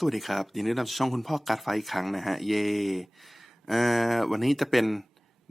สวัสดีครับยินดีต้อนรับช่องคุณพ่อการดไฟครั้งนะฮะ เย่อ่อวันนี้จะเป็น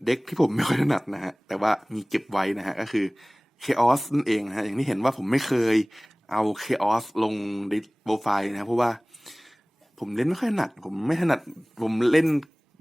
เด็กที่ผมไม่ค่อยถนัดนะฮะ แต่ว่ามีเก็บไว้นะฮะ ก็คือ Chaos นั่นเองนะฮะ อย่างที่เห็นว่าผมไม่เคยเอา Chaos ลงในโปรไฟล์นะเพราะว่า ผมเล่นไม่ค่อยถนัด ผมไม่ถนัด ผมเล่น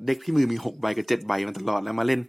เด็กที่มือมีหกใบกับเจ็ดใบมาตลอด แล้วมาเล่น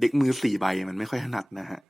เด็กมือสี่ใบมันไม่ค่อยถนัดนะฮะ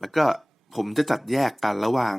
แล้วก็ผมจะจัดแยกกันระหว่าง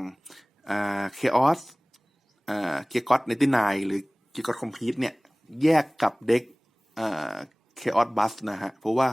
อ่า Chaos เกียร์ก็อตในตินายหรือเกียร์ก็อตคอมพลีทเนี่ย แยกกับเด็กอ่าเคออสบัสนะฮะ เพราะว่า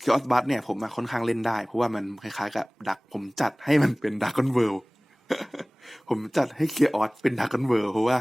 เคออสบัสเนี่ยผมค่อนข้างเล่นได้ เพราะว่ามันคล้ายๆกับดัก ผมจัดให้มันเป็นดักกอนเวิลผมจัดให้เคออสเป็นดักกอนเวิลเพราะว่า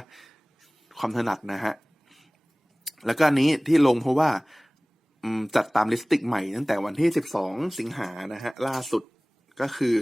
ความถนัดนะฮะ แล้วก็อันนี้ที่ลงเพราะว่าจัดตามลิสติกใหม่ตั้งแต่วันที่ 12 สิงหานะฮะ ล่าสุดก็คือ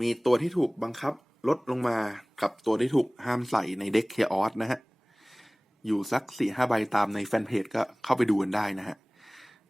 มีตัวที่ถูกบังคับ ลดลงมากับตัวที่ถูกห้ามใส่ในเด็กเคออสนะฮะ อยู่สักสี่ห้าใบตามในแฟนเพจก็เข้าไปดูกันได้นะฮะ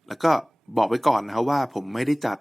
แล้วก็บอกไว้ก่อนนะครับว่าผมไม่ได้จัด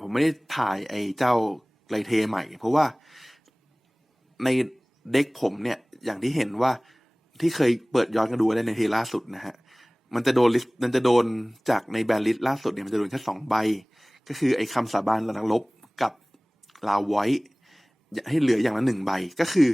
ผมไม่ได้ถ่ายไอ้เจ้าไลเทใหม่ เพราะว่าในเด็กผมเนี่ย อย่างที่เห็นว่าที่เคยเปิดย้อนกันดูได้ในเทล่าสุดนะฮะ มันจะโดนลิสต์มันจะโดนจากในแบนลิสต์ล่าสุดเนี่ยมันจะโดนแค่สองใบ ก็คือไอ้คำสาบานระนักลบกับลาวไว้ ให้เหลืออย่างละหนึ่งใบก็คือ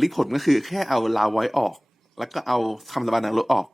ลิผลก็คือแค่เอาลาไว้ออก แล้วก็เอาคำสบานนักลบออก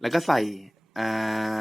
แล้วก็ใส่อ่า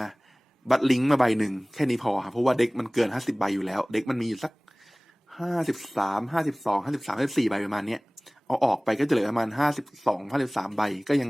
บัตรลิงมาใบหนึ่งแค่นี้พอครับเพราะว่าเด็กมันเกินห้าสิบใบอยู่แล้ว เด็กมันมีอยู่สักห้าสิบสามห้าสิบสองห้าสิบสามห้าสิบสี่ใบประมาณเนี้ยเอาออกไปก็จะเหลือประมาณห้าสิบสองห้าสิบสามใบก็ยัง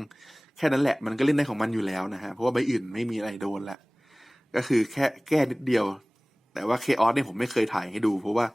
แค่นั้นแหละมันก็เล่นได้ของมันอยู่แล้วนะฮะเพราะว่าใบอื่นไม่มีอะไรโดนละก็คือแค่แก้นิดเดียว แต่ว่าเคออสเนี่ยผมไม่เคยถ่ายให้ดู เพราะว่า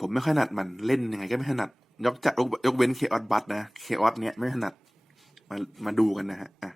ผมไม่ค่อยถนัดมันเล่นยังไงก็ไม่ถนัด ยกจากยกเว้นเคออสบัตนะเคออสเนี่ยไม่ถนัด มามาดูกันนะฮะอะ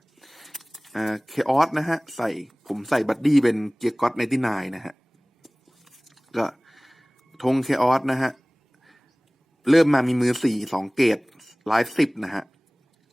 อ่าเคออสนะฮะ ใส่ผมใส่บัดดี้เป็นเกียร์ก็อตในที่นายนะฮะ ก็ธงเคออสนะฮะ เริ่มมามีมือสี่สองเกตไลฟ์สิบนะฮะ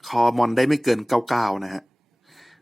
คอมอนได้ไม่เกินเก้าเก้านะฮะ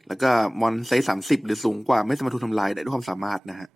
แล้วก็มอนไซส์สามสิบหรือสูงกว่าไม่สามารถถูกทำลายได้ด้วยความสามารถนะฮะ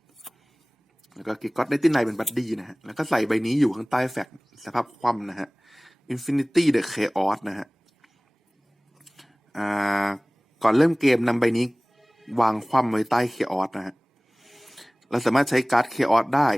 แล้วก็กิก็อตได้ที่ในเป็นบัดดี้นะฮะ แล้วก็ใส่ใบนี้อยู่ข้างใต้แฟกสภาพคว่ำนะฮะ Infinity the Chaos นะฮะอ่าก่อนเริ่มเกมนำใบนี้วางคว่ำไว้ใต้ Chaos นะฮะ เราสามารถใช้การ์ด Chaos ได้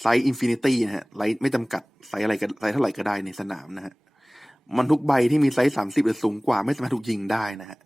ไซส์ Infinity นะฮะไซส์ไม่จำกัด ไซส์อะไรก็ไซส์เท่าไหร่ก็ได้ในสนามนะฮะ มันทุกใบที่มีไซส์สามสิบหรือสูงกว่าไม่สามารถถูกยิงได้นะฮะ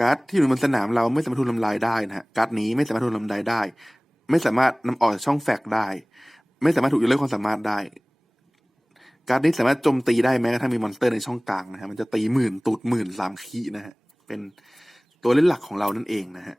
การ์ดที่อยู่บนสนามเราไม่สามารถถูกทำลายได้นะฮะการ์ดนี้ไม่สามารถถูกทำลายได้ ไม่สามารถนำออกจากช่องแฟกได้ ไม่สามารถถูกยกเลิกความสามารถได้ การ์ดนี้สามารถโจมตีได้แม้กระทั่งมีมอนสเตอร์ในช่องกลางนะฮะมันจะตีหมื่นตูดหมื่นสามขีนะฮะเป็นตัวเล่นหลักของเรานั่นเองนะฮะ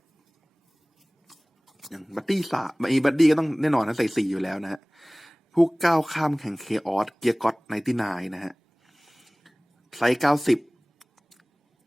อย่างบัตตี้สาไอ้บัตตี้ก็ต้องแน่นอนนะใส่สี่อยู่แล้วนะฮะผู้ก้าวข้ามแข่งเคออสเกียร์ก็อตไนตี้นายนะฮะไซส์เก้าสิบ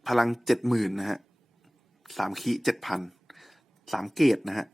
พลังเจ็ดหมื่นนะฮะสามขีเจ็ดพันสามเกตนะฮะ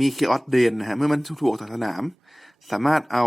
มีเคออสเดนนะฮะเมื่อมันถูกออกจากสนาม สามารถเอา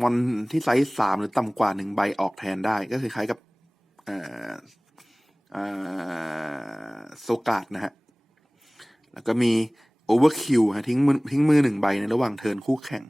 มอนที่ไซส์สามหรือต่ำกว่าหนึ่งใบออกแทนได้ ก็คือคล้ายกับอ่อโซกาดนะฮะ แล้วก็มีโอเวอร์คิวฮะทิ้งมือทิ้งมือหนึ่งใบในระหว่างเทินคู่แข่ง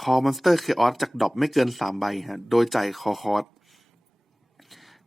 คอมอนสเตอร์เคออสจากดอปไม่เกินสามใบฮะ โดยจ่ายคอคอส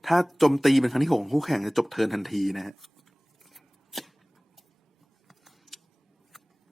ถ้าโจมตีเป็นครั้งที่หกคู่แข่งจะจบเทินทันทีนะฮะ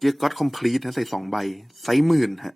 เกียร์ก็อตคอมพลีทนะใส่สองใบ ไซส์หมื่นฮะ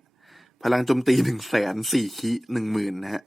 พลังโจมตีหนึ่งแสนสี่คีหนึ่งหมื่นนะฮะ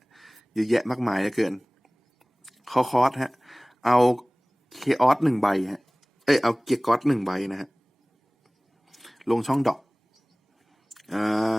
เยอะแยะมากมายเหลือเกิน คอคอร์สฮะ เอาเคออสหนึ่งใบฮะ เอ้ยเอาเกียร์ก็อตหนึ่งใบนะฮะ ลงช่องดอกอ่า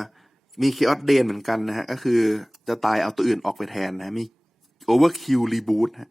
มีเคออสเดนเหมือนกันนะฮะ ก็คือจะตายเอาตัวอื่นออกไปแทนนะ มีโอเวอร์คิวรีบูทฮะ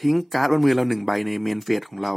ทิ้งการ์ดบนมือเราหนึ่งใบในเมนเฟสของเรา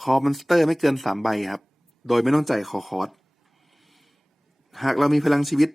คอมอนสเตอร์ไม่เกินสามใบครับ โดยไม่ต้องจ่ายคอคอร์สหากเรามีพลังชีวิต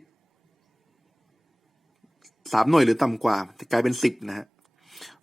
สามหน่วยหรือต่ำกว่า จะกลายเป็นสิบนะฮะ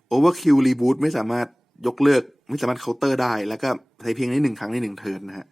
โอเวอร์คิวรีบูทไม่สามารถยกเลิก ไม่สามารถเคาน์เตอร์ได้ แล้วก็ใช้เพียงได้หนึ่งครั้งในหนึ่งเทิร์นนะฮะ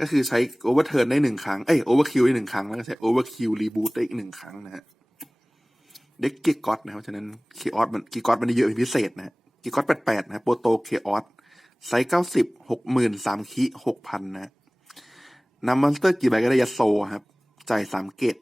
ก็คือใช้โอเวอร์เทิร์นได้หนึ่งครั้งเอ้ยโอเวอร์คิวได้หนึ่งครั้ง แล้วก็ใช้โอเวอร์คิวรีบูทได้อีกหนึ่งครั้งนะฮะเด็กเกียร์กอตนะครับฉะนั้นเคออสมันเกีกอตมันเยอะเป็นพิเศษนะฮะเกีกอตแปดแปดนะโปรโตเคออสไซส์เก้าสิบหกหมื่นสามคีหกพันนะฮะ นำมอนสเตอร์กี่ใบก็ได้ยัดโซครับ จ่ายสามเกต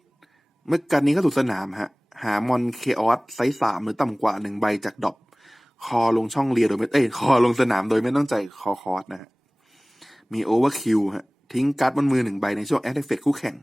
เมื่อการนี้เขาสู่สนามฮะ หามอนเคออสไซส์สามหรือต่ำกว่าหนึ่งใบจากดอปคอลงช่องเรียโดยไม่เอ้ยคอลงสนามโดยไม่ต้องใจายคอคอสนะฮะ มีโอเวอร์คิวฮะ ทิ้งการ์ดบนมือหนึ่งใบในช่วงแอคเฟกคู่แข่ง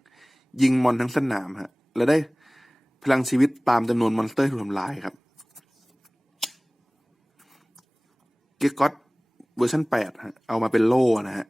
ยิงมอนทั้งสนามฮะ และได้พลังชีวิตตามจำนวนมอนสเตอร์ถูกทำลายครับ เกก็ตเวอร์ชันแปดฮะ เอามาเป็นโล่นะฮะ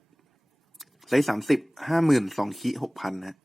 ซส์สามสิบห้าหมื่นสองคีหกพันนะ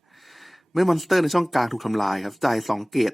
เมื่อมอนสเตอร์ในช่องกลางถูกทำลายครับ จ่ายสองเกต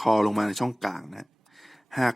คอลงมาในช่องกลางนะ หาก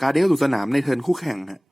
การเดนสู่สนามในเทิร์นคู่แข่งฮะ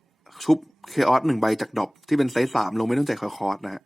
ชุบเคออสหนึ่งใบจากดอปที่เป็นไซส์สามลงไม่ต้องจ่ายคอคอร์สนะฮะ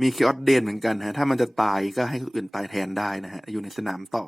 มีเคออสเดนเหมือนกันฮะถ้ามันจะตายก็ให้คนอื่นตายแทนได้นะฮะ อยู่ในสนามต่อ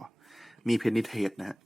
มีเพนิเทสนะฮะ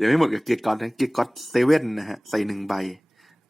ยังไม่หมดกับเกียร์กอตนะเกียร์กอตเซเว่นนะฮะ ใส่หนึ่งใบ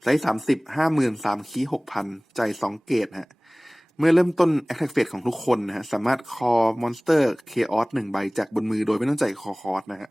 ไซส์สามสิบห้าหมื่นสามคีหกพันใจสองเกตฮะ เมื่อเริ่มต้นแอคแท็กเฟสของทุกคนนะฮะ สามารถคอมอนสเตอร์เคออสหนึ่งใบจากบนมือโดยไม่ต้องจ่ายคอคอร์สนะฮะ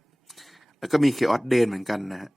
แล้วก็มีเคออสเดนเหมือนกันนะฮะ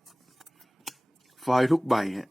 ฟอยทุกใบฮะ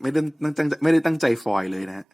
ไม่ได้ตั้งใจไม่ได้ตั้งใจฟอยเลยนะฮะ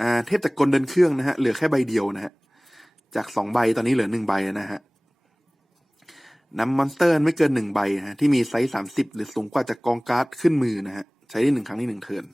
อ่า เทพจากกลเดินเครื่องนะฮะ เหลือแค่ใบเดียวนะฮะ จากสองใบตอนนี้เหลือหนึ่งใบนะฮะนำมอนสเตอร์ไม่เกินหนึ่งใบนะฮะที่มีไซส์สามสิบหรือสูงกว่าจากกองการ์ดขึ้นมือนะฮะ ใช้ได้หนึ่งครั้งในหนึ่งเทิร์น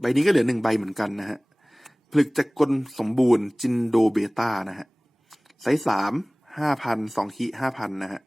ใบนี้ก็เหลือหนึ่งใบเหมือนกันนะฮะผลึกจากกลสมบูรณ์จินโดเบต้านะฮะไซส์สามห้าพันสองขีห้าพันนะฮะ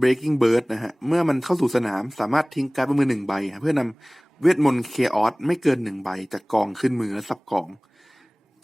breaking bird นะฮะ เมื่อมันเข้าสู่สนามสามารถทิ้งการ์ดบนมือหนึ่งใบ เพื่อนำเวทมนต์เคออสไม่เกินหนึ่งใบจากกองขึ้นมือและสับกอง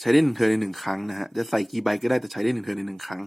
ใช้ได้หนึ่งเทิร์นในหนึ่งครั้งนะฮะ จะใส่กี่ใบก็ได้แต่ใช้ได้หนึ่งเทิร์นในหนึ่งครั้ง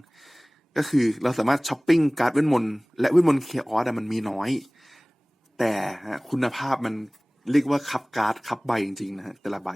ก็คือเราสามารถช้อปปิ้งการ์ดเวทมนต์และเวทมนต์เคออสมันมีน้อย แต่ฮะคุณภาพมันเรียกว่าคับการ์ดคับใบจริง ๆ นะฮะแต่ละใบ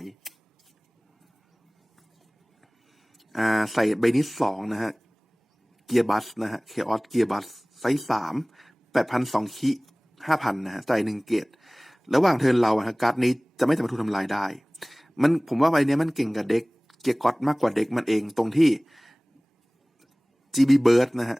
อ่าใส่ใบนี้สองนะฮะ เกียร์บัสนะฮะเคออสเกียร์บัสไซส์สามแปดพันสองคิห้าพันนะฮะจ่ายหนึ่งเกตระหว่างเทินเราอะฮะการ์ดนี้จะไม่สามารถถูกทำลายได้ มันผมว่าใบเนี้ยมันเก่งกับเด็กเกียร์ก็อตมากกว่าเด็กมันเองตรงที่ GB Bird นะฮะ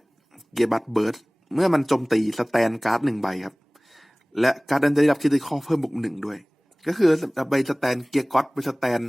เกียร์บัสเบิร์ดเมื่อมันโจมตีสแตนการ์ดหนึ่งใบครับ และการ์ดนั้นได้รับคิดข้อเพิ่มบวกหนึ่งด้วย ก็คือใบสแตนเกียร์ก็อตไปสแตน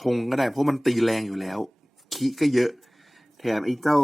ธงก็ได้ เพราะมันตีแรงอยู่แล้วคีก็เยอะ แถมไอ้เจ้า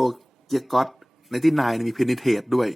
เกียร์ก็อตในที่นายมีเพนิเทตด้วย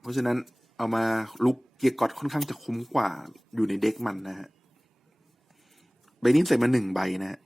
เพราะฉะนั้นเอามาลุกเกียร์ก็อตค่อนข้างจะคุ้มกว่าอยู่ในเด็กมันนะฮะใบนี้ใส่มาหนึ่งใบนะฮะ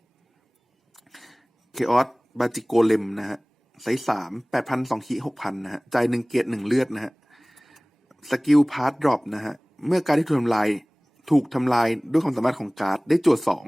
เคออสบาจิโกเลมนะฮะไซส์สามแปดพันสองขีหกพันนะฮะใจหนึ่งเกียร์หนึ่งเลือดนะฮะ สกิลพาร์ทดรอปนะฮะ เมื่อการที่ถูกทำลายถูกทำลายด้วยความสามารถของการ์ดได้จวดสอง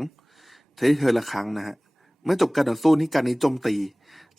ใช้ได้เธอละครั้งนะฮะ เมื่อจบการต่อสู้นี่การนี้โจมตี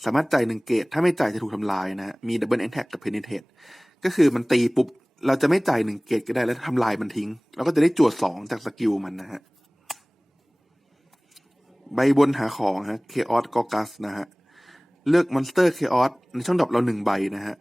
สามารถจ่ายหนึ่งเกตถ้าไม่จ่ายจะถูกทำลายนะฮะ มีดับเบิลแอนแท็กกับเพนิเทตก็คือมันตีปุ๊บ เราจะไม่จ่ายหนึ่งเกตก็ได้แล้วทำลายมันทิ้ง เราก็จะได้จวดสองจากสกิลมันนะฮะ ใบบนหาของฮะเคออสกอกัสนะฮะ เลือกมอนสเตอร์เคออสในช่องดรอปเราหนึ่งใบนะฮะ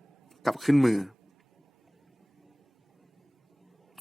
กลับขึ้นมือ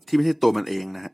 ที่ไม่ใช่ตัวมันเองนะฮะ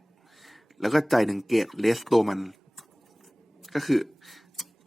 แล้วก็จ่ายหนึ่งเกตเลสตัวมัน ก็คือ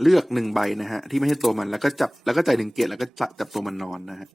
เลือกหนึ่งใบนะฮะ ที่ไม่ใช่ตัวมันแล้วก็จับแล้วก็จ่ายหนึ่งเกตแล้วก็จับตัวมันนอนนะฮะ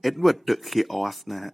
เอ็ดเวิร์ดเดอะเคออสนะฮะ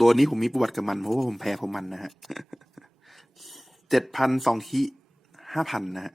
ตัวนี้ผมมีประวัติกับมันเพราะว่าผมแพ้เพมันนะฮะเจ็ดพันสองคีห้าพันนะฮะ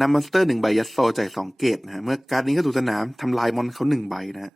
นำมอนสเตอร์หนึ่งใบยัดโซจ่ายสองเกตนะฮะเมื่อการดนี้เข้าสู่สนามทำลายมอนเขาหนึ่งใบนะฮะ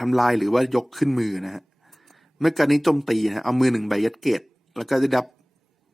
ทำลายหรือว่ายกขึ้นมือนะฮะเมื่อการนี้โจมตีนะเอามือหนึ่งใบยัดเกต แล้วก็จะดับ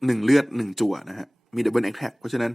หนึ่งเลือดหนึ่งจั่วนะฮะมีดับเบิลแอคแท็กเพราะฉะนั้น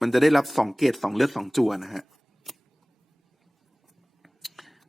มันจะได้รับสองเกตสองเลือดสองจั่วนะฮะ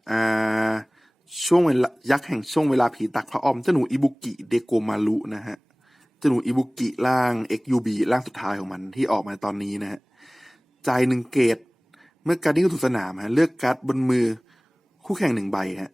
อ่าช่วงเวลายักษ์แห่งช่วงเวลาผีตักพระออมเจ้าหนูอิบุกิเดโกมารุนะฮะเจ้าหนูอิบุกิร่าง XUB ร่างสุดท้ายของมันที่ออกมาตอนนี้นะฮะจ่ายหนึ่งเกต เมื่อการนี้เข้าสู่สนามฮะเลือกการ์ดบนมือ คู่แข่งหนึ่งใบฮะ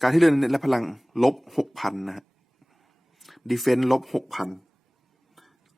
การที่เลือนและพลังลบหกพันนะฮะดีเฟนส์ลบหกพัน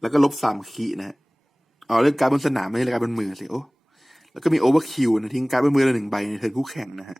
แล้วก็ลบสามขีนะฮะอ๋อเลือกการบนสนามไม่ใช่เลือการบนมือสิโอ้แล้วก็มีโอเวอร์คิวนะทิ้งการ์ดบนมือละหนึ่งใบในเทิร์นคู่แข่งนะฮะ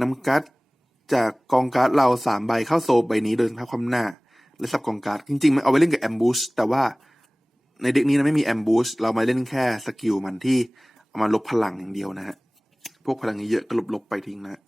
นำการ์ดจากกองการ์ดเราสามใบเข้าโซใบนี้โดยภาพความหน้า และสับกองการ์ดจริงๆ มันเอาไว้เล่นกับแอมบูชแต่ว่าในเด็กนี้นะไม่มีแอมบูชเรามาเล่นแค่สกิลมันที่เอามาลบพลังอย่างเดียวนะฮะ พวกพลังเยอะก็ลบๆไปทิ้งนะ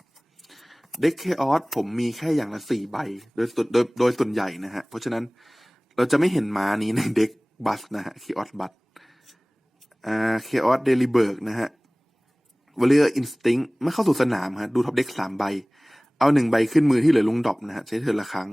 เด็กเคออสผมมีแค่อย่างละสี่ใบ โดยส่วนโดยโดยส่วนใหญ่นะฮะ เพราะฉะนั้นเราจะไม่เห็นม้านี้ในเด็กบัสนะฮะเคออสบัสอ่าเคออสเดลิเบิร์กนะฮะวอลเลอร์อินสติ้งเมื่อเข้าสู่สนามฮะดูท็อปเด็กสามใบ เอาหนึ่งใบขึ้นมือที่เหลือลงดรอปนะฮะใช้เทิร์นละครั้ง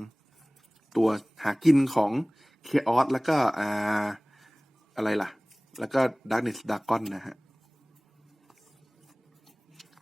ตัวหากินของเคออสแล้วก็อ่าอะไรล่ะ แล้วก็ดาร์กเนสดากอนนะฮะ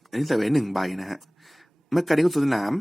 อันนี้ใส่ไว้หนึ่งใบนะฮะเมื่อการนี้เข้าสู่สนาม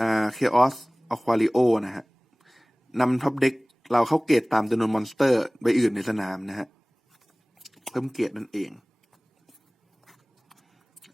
อ่าเคออสอควาริโอนะฮะนำท็อปเด็กเราเข้าเกตตามจำนวนมอนสเตอร์ใบอื่นในสนามนะฮะเพิ่มเกตนั่นเอง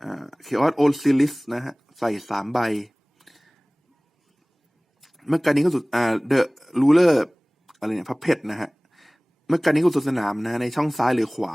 อ่าเคออสโอซิลิสนะฮะ ใส่สามใบ เมื่อการนี้เข้าสู่อ่าเดอะรูเลอร์อะไรเนี่ยพับเพชนะฮะ เมื่อการนี้เข้าสู่สนามนะฮะในช่องซ้ายหรือขวา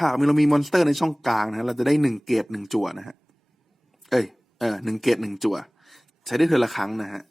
หากมีเรามีมอนสเตอร์ในช่องกลางนะเราจะได้หนึ่งเกตหนึ่งจั่วนะฮะ เอ้ย เออหนึ่งเกตหนึ่งจั่ว ใช้ได้เทอละครั้งนะฮะ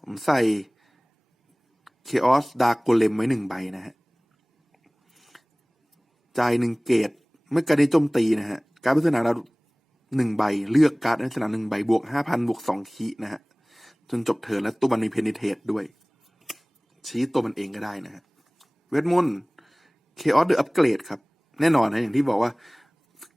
ผมใส่เคออสดาร์กโกเลมไว้หนึ่งใบนะฮะ จ่ายหนึ่งเกตเมื่อการได้โจมตีนะฮะ การพิจารณาเราหนึ่งใบ เลือกการ์ดในสนามหนึ่งใบบวกห้าพันบวกสองคีนะฮะ จนจบเทิร์นแล้วตัวมันมีเพนิเทตด้วย ชี้ตัวมันเองก็ได้นะฮะ เวทมนต์ เคออสเดอะอัปเกรดครับ แน่นอนนะอย่างที่บอกว่า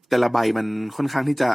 แต่ละใบมันค่อนข้างที่จะ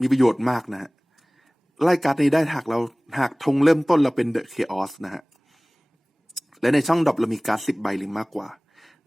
มีประโยชน์มากนะฮะไล่การ์ดนี้ได้หากเราหากธงเริ่มต้นเราเป็นเดอะเคออสนะฮะ และในช่องดรอปเรามีการ์ดสิบใบหรือมากกว่า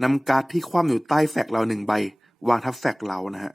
นำการ์ดที่คว่ำอยู่ใต้แฟกเราหนึ่งใบ วางทับแฟกเรานะฮะ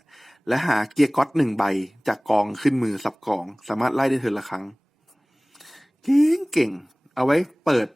และหาเกียร์ก๊อตหนึ่งใบ จากกองขึ้นมือสับกอง สามารถไล่ได้เทินละครั้ง เก่งเก่ง เอาไว้เปิด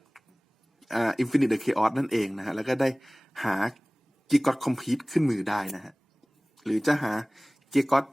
อ่าอินฟินิตเดอะเคออสนั่นเองนะฮะ แล้วก็ได้หา กียร์ก๊อตคอมพลีทขึ้นมือได้นะฮะ หรือจะหาเกียร์ก๊อต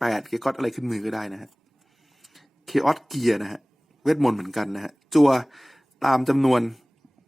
แปดเกียร์ก๊อตอะไรขึ้นมือก็ได้นะฮะเคออสเกียร์นะฮะ เวทมนต์เหมือนกันนะฮะ จัวตามจำนวน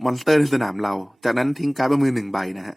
มอนสเตอร์ในสนามเรา จากนั้นทิ้งการ์ดบนมือหนึ่งใบนะฮะ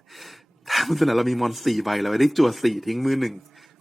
ถ้าบนสนามเรามีมอนสี่ใบเราได้จัวสี่ทิ้งมือหนึ่ง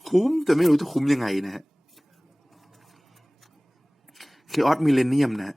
คุ้มแต่ไม่รู้จะคุ้มยังไงนะฮะเคออสมิเลเนียมนะฮะ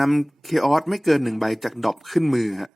นำเคออสไม่เกินหนึ่งใบจากดอปขึ้นมือฮะ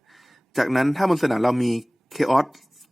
จากนั้นถ้าบนสนามเรามีเคออส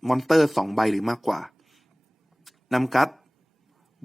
มอนสเตอร์สองใบหรือมากกว่านำการ์ด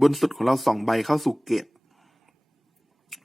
บนสุดของเราสองใบเข้าสู่เกต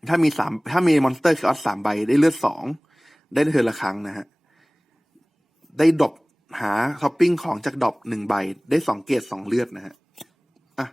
ถ้ามีสามถ้ามีมอนสเตอร์เคออสสามใบได้เลือดสองได้เทิร์ละครั้งนะฮะ ได้ดรอปหาท็อปปิ้งของจากดรอปหนึ่งใบ ได้สองเกตสองเลือดนะฮะ อะ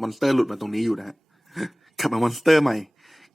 มอนสเตอร์หลุดมาตรงนี้อยู่นะฮะกลับมามอนสเตอร์ใหม่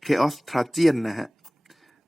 Chaos t r a g i a n นะฮะ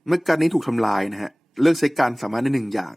เมื่อการนี้ถูกทำลายนะฮะ เลือกใช้การสามารถได้หนึ่งอย่าง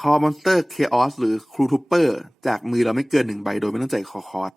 คอมอนสเตอร์ Chaos หรือครูทูเปอร์จากมือเราไม่เกินหนึ่งใบโดยไม่ต้องจ่ายคอคอร์ส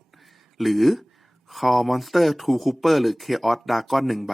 หรือคอมอนสเตอร์ทูคูเปอร์หรือ Chaos d r a g o n หนึ่งใบ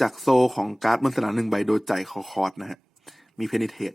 จากโซของการ์ดบนสนามหนึ่งใบโดยจ่ายคอคอร์สนะฮะ มีเพนิเทต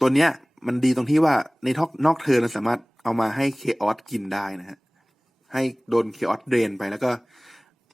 ตัวเนี้ยมันดีตรงที่ว่าในทอกนอกเทิร์เราสามารถเอามาให้เคออสกินได้นะฮะ ให้โดนเคออสเดรนไปแล้วก็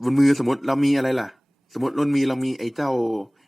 บนมือสมมติเรามีอะไรล่ะ สมมติเรามีเรามีไอ้เจ้า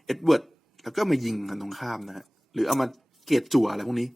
เอ็ดเวิร์ดแล้วก็มายิงกันตรงข้ามนะฮะหรือเอามา เกตจั่วอะไรพวกนี้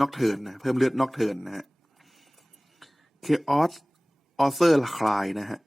นอกเทิร์นนะ เพิ่มเลือดนอกเทิร์นนะฮะเคออสออเซอร์คลายนะฮะ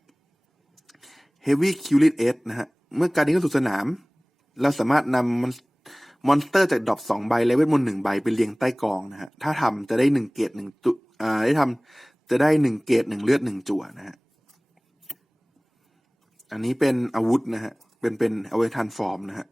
เฮฟวี่คิวลิตเอสนะฮะ เมื่อการนี้เข้าสู่สนาม เราสามารถนำมันมอนสเตอร์จากดรอปสองใบ และเวทมนต์หนึ่งใบไปเรียงใต้กองนะฮะ ถ้าทำจะได้หนึ่งเกตหนึ่งจุอ่าได้ทำจะได้หนึ่งเกตหนึ่งเลือดหนึ่งจั่วนะฮะ อันนี้เป็นอาวุธนะฮะ เป็นเป็นเอาไว้ทันฟอร์มนะฮะ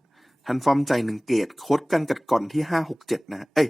ทันฟอร์มใจหนึ่งเกตโคดกันกัดก่อนที่ห้าหกเจ็ดนะ เอ้ย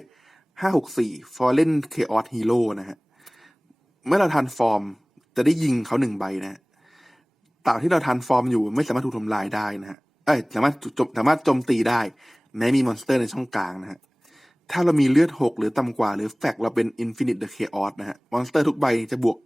ห้าหกสี่ฟอร์เรนเคออสฮีโร่นะฮะ เมื่อเราทันฟอร์มจะได้ยิงเขาหนึ่งใบนะต่างที่เราทันฟอร์มอยู่ไม่สามารถถูกทำลายได้นะฮะ เอ้ยสามารถจมสามารถโจมตีได้ แม้มีมอนสเตอร์ในช่องกลางนะฮะ ถ้าเรามีเลือดหกหรือต่ำกว่าหรือแฟกเราเป็นอินฟินิตเดอะเคออสนะฮะ มอนสเตอร์ทุกใบจะบวก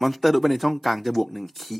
มอนสเตอร์ทุกใบในช่องกลางจะบวกหนึ่งคี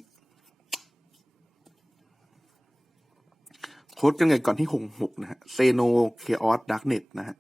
โค้ดกันไงก่อนที่หกหกนะฮะเซโนเคออสดักเน็ตนะฮะ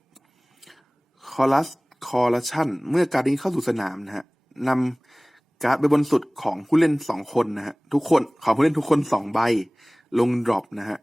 คอรัสคอร์ชันเมื่อการนี้เข้าสู่สนามนะฮะนำการ์ดไปบนสุดของผู้เล่นสองคนนะฮะทุกคนของผู้เล่นทุกคนสองใบลงดรอปนะฮะ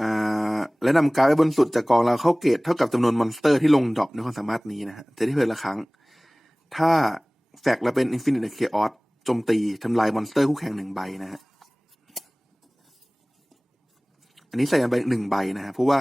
อ่าและนำการ์ดไปบนสุดจากกองเราเข้าเกตเท่ากับจำนวนมอนสเตอร์ที่ลงดรอปในความสามารถนี้นะฮะจะได้เพิ่มละครั้ง ถ้าแฟกเราเป็นอินฟินิตเคออสโจมตีทำลายมอนสเตอร์คู่แข่งหนึ่งใบนะฮะ อั นนี้ใส่ไปหนึ่งใบนะฮะเพราะว่า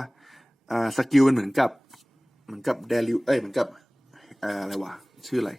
อ่าสกิลมันเหมือนกับ เหมือนกับเดลิวเอ้ยเหมือนกับอะไรวะชื่ออะไร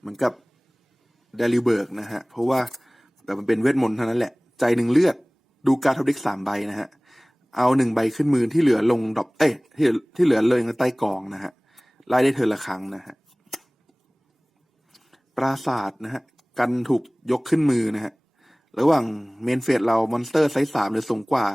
เหมือนกับเดลิวเบิร์กนะฮะเพราะว่าแบบมันเป็นเวทมนต์เท่านั้นแหละ ใจหนึ่งเลือดดูการทับด็กสามใบนะฮะเอาหนึ่งใบขึ้นมือที่เหลือลงดรอปเอ้ยที่ที่เหลือเลยใต้กองนะฮะไล่ได้เธอละครั้งนะฮะปราศาสตร์นะฮะกันถูกยกขึ้นมือนะฮะ ระหว่างเมนเฟสเรามอนสเตอร์ไซส์สามหรือสูงกว่า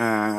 อ่า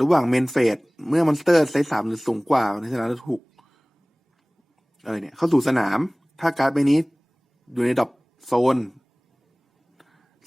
ระหว่างเมนเฟสเมื่อมอนสเตอร์ไซส์สามหรือสูงกว่าในชนะถูกอะไรเนี่ย เข้าสู่สนาม ถ้าการ์ดใบนี้อยู่ในดรอปโซน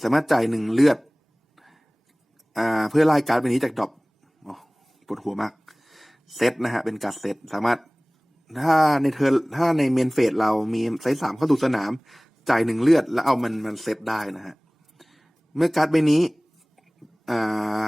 สามารถจ่ายหนึ่งเลือด อ่า เพื่อไล่การ์ดใบนี้จากดรอปปวดหัวมาก เซตนะฮะ เป็นการ์ดเซตสามารถถ้าในเทอร์ถ้าในเมนเฟสเรามีไซส์สามเข้าสู่สนาม จ่ายหนึ่งเลือด แล้วเอามันมันเซตได้นะฮะ เมื่อการ์ดใบนี้อ่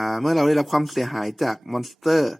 าเมื่อเราได้รับความเสียหายจากมอนสเตอร์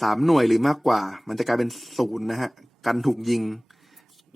สามหน่วยหรือมากกว่า มันจะกลายเป็นศูนย์นะฮะ กันถูกยิง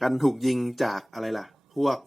กันถูกยิงจากอะไรล่ะ พวก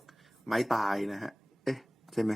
ไม้ตายนะฮะ เอ๊ะ ใช่ไหม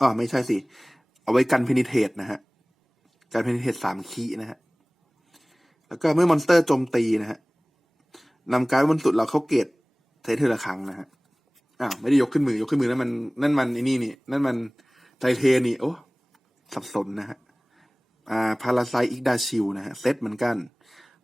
อ๋อไม่ใช่สิ เอาไว้กันเพนิเทตนะฮะ การเพนิเทตสามคีนะฮะ แล้วก็เมื่อมอนสเตอร์โจมตีนะฮะ นำการ์ดบนสุดเราเข้าเกตใช้เธอละครั้งนะฮะอ้าวไม่ได้ยกขึ้นมือยกขึ้นมือนั่นมันนั่นมันไอ้นี่นี่นั่นมันไทเทนี่ โอ้สับสนนะฮะอ่าพาราไซอิกดาชิลนะฮะเซตเหมือนกัน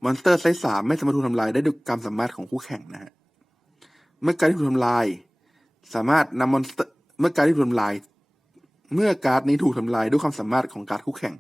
มอนสเตอร์ไซส์สามไม่สามารถถูกทำลายได้ด้วยการสามารถของคู่แข่งนะฮะเมื่อการที่ถูกทำลาย สามารถนำมอนสเตอร์เมื่อการที่ถูกทำลาย เมื่อการ์ดนี้ถูกทำลายด้วยความสามารถของการ์ดคู่แข่ง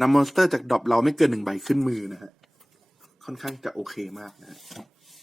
นำมอนสเตอร์จากดรอปเราไม่เกินหนึ่งใบขึ้นมือนะฮะค่อนข้างจะโอเคมากนะฮะ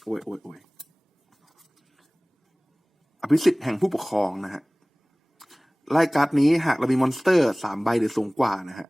โอ้ยโอ้ยโอ้ยอภิสิทธิ์แห่งผู้ปกครองนะฮะไล่การ์ดนี้หากเรามีมอนสเตอร์สามใบหรือสูงกว่านะฮะ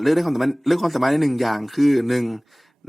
เลือกได้ความสามารถเลือกความสามารถได้หนึ่งอย่างคือหนึ่ง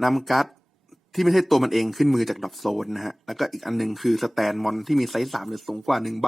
นำการ์ดที่ไม่ใช่ตัวมันเองขึ้นมือจากดรอปโซนนะฮะ แล้วก็อีกอันหนึ่งคือสแตนมอนที่มีไซส์สามหรือสูงกว่าหนึ่งใบ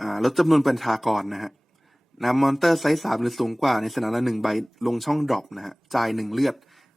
อ่า ลดจำนวนประชากรนะฮะ นำมอนเตอร์ไซส์สามหรือสูงกว่าในสนามละหนึ่งใบลงช่องดรอปนะฮะจ่ายหนึ่งเลือด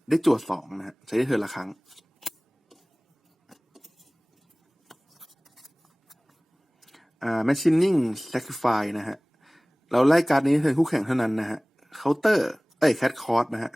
ได้จวดสองนะฮะใช้ได้เธอละครั้ง อ่า machining sacrifice นะฮะ เราไล่การ์ดนี้เทิร์นคู่แข่งเท่านั้นนะฮะเคาน์เตอร์ เอ้ยแคทคอร์สนะฮะ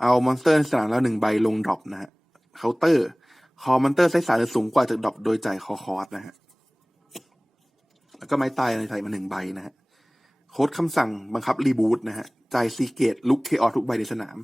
เอามอนสเตอร์ในสนามแล้วหนึ่งใบลงดรอปนะฮะเคาน์เตอร์ คอมอนเตอร์ไซส์สามหรือสูงกว่าจากดรอปโดยจ่ายคอคอร์สนะฮะ แล้วก็ไม้ตายในไทยมาหนึ่งใบนะฮะ โค้ดคำสั่งบังคับรีบูตนะฮะจ่ายซีเกตลุกเคออทุกใบในสนาม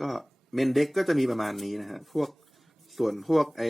ก็เมนเด็กก็จะมีประมาณนี้นะฮะ พวกส่วนพวกไอ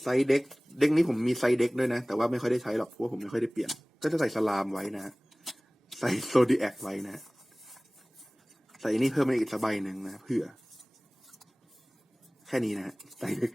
ไซเด็กเด็กนี้ผมมีไซเด็กด้วยนะ แต่ว่าไม่ค่อยได้ใช้หรอกเพราะว่าผมไม่ค่อยได้เปลี่ยน ก็จะใส่สลามไว้นะฮะใส่โซดีแอคไว้นะฮะใส่นี่เพิ่มมาอีกสกใบหนึ่งนะเผื่อ แค่นี้นะฮะใส่เด็ก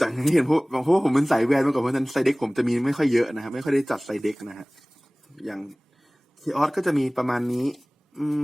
จากที่เห็นพราะเพราะว่าผมเป็นสายแวนมาก่อนเพราะฉะนั้นไซเด็กผมจะมีไม่ค่อยเยอะนะครับไม่ค่อยได้จัดไซเด็กนะฮะ อย่างเคออสก็จะมีประมาณนี้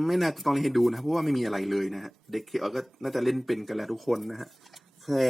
ไม่น่าจะต้องเล่นให้ดูนะเพราะว่าไม่มีอะไรเลยนะฮะเด็กเคออสก็น่าจะเล่นเป็นกันแล้วทุกคนนะฮะแค่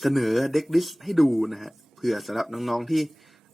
เสนอเด็กลิสให้ดูนะฮะเผื่อสำหรับน้องๆที่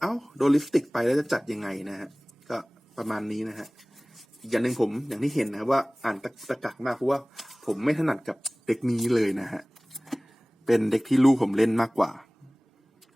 เอ้าโดนลิสติกไปแล้วจะจัดยังไงนะฮะก็ประมาณนี้นะฮะอีกอย่างหนึ่งผมอย่างที่เห็นนะว่าอ่านตะตะกักมากเพราะว่าผมไม่ถนัดกับเด็กนี้เลยนะฮะเป็นเด็กที่ลูกผมเล่นมากกว่า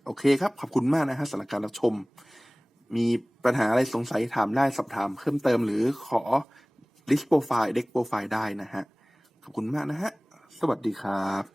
โอเคครับ ขอบคุณมากนะฮะสำหรับการรับชม มีปัญหาอะไรสงสัยถามได้สอบถามเพิ่มเติมหรือขอ list profile deck profile ได้นะฮะ ขอบคุณมากนะฮะ สวัสดีครับ